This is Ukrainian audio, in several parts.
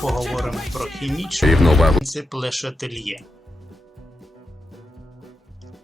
поговоримо про хімічний принцип Лешательє.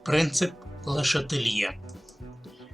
Принцип Лешательє.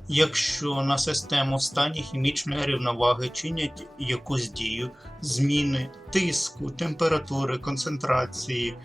Якщо на систему в стані хімічної рівноваги чинять якусь дію, зміни тиску, температури, концентрації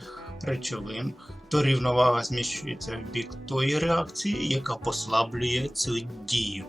речовин, то рівновага зміщується в бік тої реакції, яка послаблює цю дію.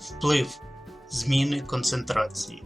Вплив зміни концентрації.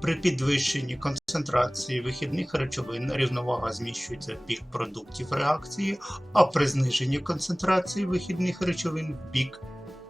При підвищенні концентрації вихідних речовин рівновага зміщується в бік продуктів реакції, а при зниженні концентрації вихідних речовин в бік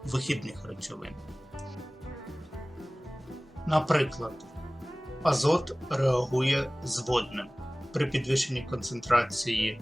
вихідних речовин. Наприклад, азот реагує з водним. При підвищенні концентрації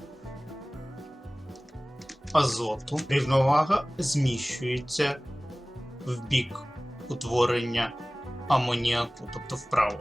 азоту рівновага зміщується в бік утворення амоніаку, тобто вправо.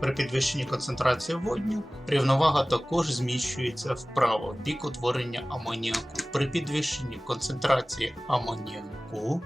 При підвищенні концентрації водню рівновага також зміщується вправо в бік утворення амоніаку. При підвищенні концентрації амоніаку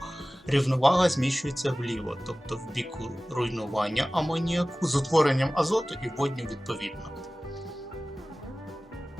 рівновага зміщується вліво, тобто в бік руйнування амоніаку з утворенням азоту і водню відповідно.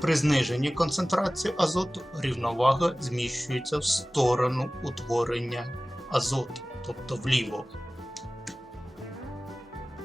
При зниженні концентрації азоту рівновага зміщується в сторону утворення азоту, тобто вліво.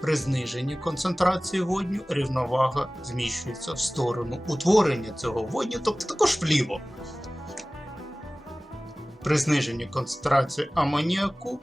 При зниженні концентрації водню рівновага зміщується в сторону утворення цього водню, тобто також вліво. При зниженні концентрації амоніаку,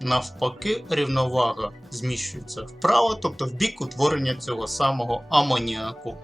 навпаки, рівновага зміщується вправо, тобто в бік утворення цього самого амоніаку.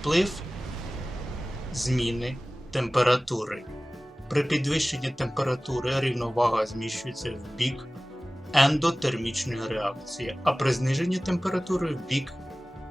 Вплив зміни температури. При підвищенні температури рівновага зміщується в бік ендотермічної реакції, а при зниженні температури в бік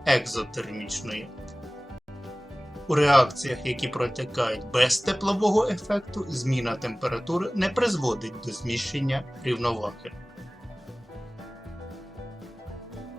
екзотермічної. У реакціях, які протікають без теплового ефекту, зміна температури не призводить до зміщення рівноваги.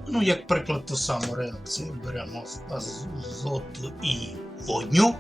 Ну, як приклад, ту саму реакцію беремо з азоту і водню,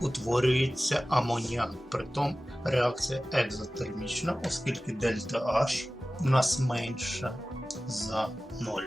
утворюється амоніак. Притом реакція екзотермічна, оскільки дельта H у нас менша за 0.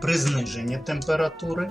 При зниженні температури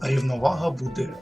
рівновага буде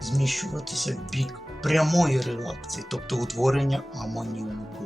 зміщуватися в бік прямої реакції, тобто утворення амоніаку.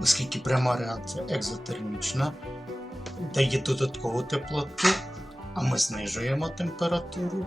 Оскільки пряма реакція екзотермічна дає додаткову теплоту, а ми знижуємо температуру,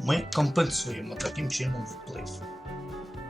ми компенсуємо таким чином вплив.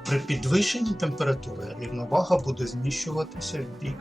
При підвищенні температури рівновага буде зміщуватися в бік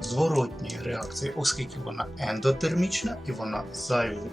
зворотньої реакції, оскільки вона ендотермічна і вона зайву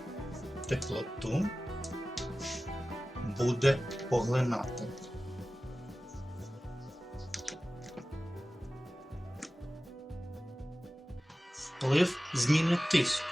теплоту буде поглинати. Вплив зміни тиску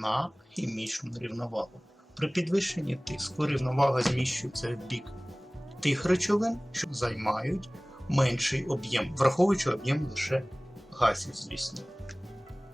на хімічну рівновагу. При підвищенні тиску рівновага зміщується в бік тих речовин, що займають менший об'єм, враховуючи об'єм лише газів, звісно.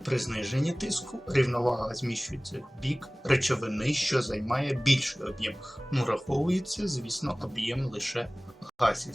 При зниженні тиску рівновага зміщується в бік речовини, що займає більший об'єм. Ну, враховується, звісно, об'єм лише газів.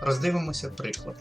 Роздивимося приклад.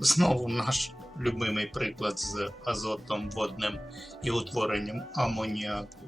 Знову наш любимий приклад з азотом водним і утворенням амоніаку.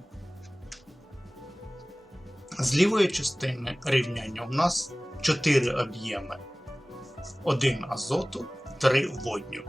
З лівої частини рівняння у нас 4 об'єми. Один азоту, 3 водню.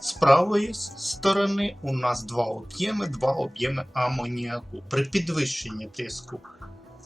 З правої сторони у нас 2 об'єми, 2 об'єми амоніаку. При підвищенні тиску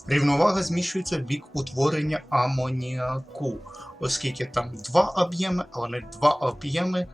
рівновага зміщується в бік утворення амоніаку, оскільки там 2 об'єми, а вони 2 об'єми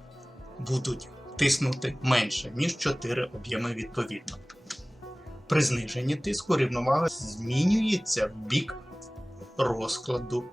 будуть тиснути менше, ніж 4 об'єми відповідно. При зниженні тиску рівновага змінюється в бік розкладу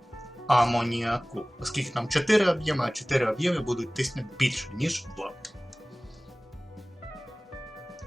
амоніаку, оскільки там 4 об'єми, а 4 об'єми будуть тиснути більше, ніж 2.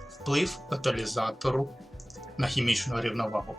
Вплив каталізатору на хімічну рівновагу.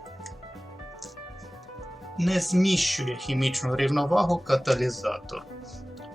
Не зміщує хімічну рівновагу каталізатор.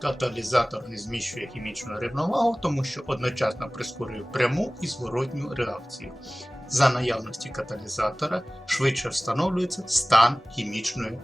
Каталізатор не зміщує хімічну рівновагу, тому що одночасно прискорює пряму і зворотню реакцію. За наявності каталізатора швидше встановлюється стан хімічної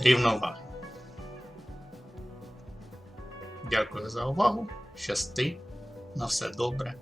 рівноваги. Дякую за увагу. Щасти. На все добре.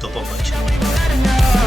До побачення.